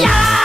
呀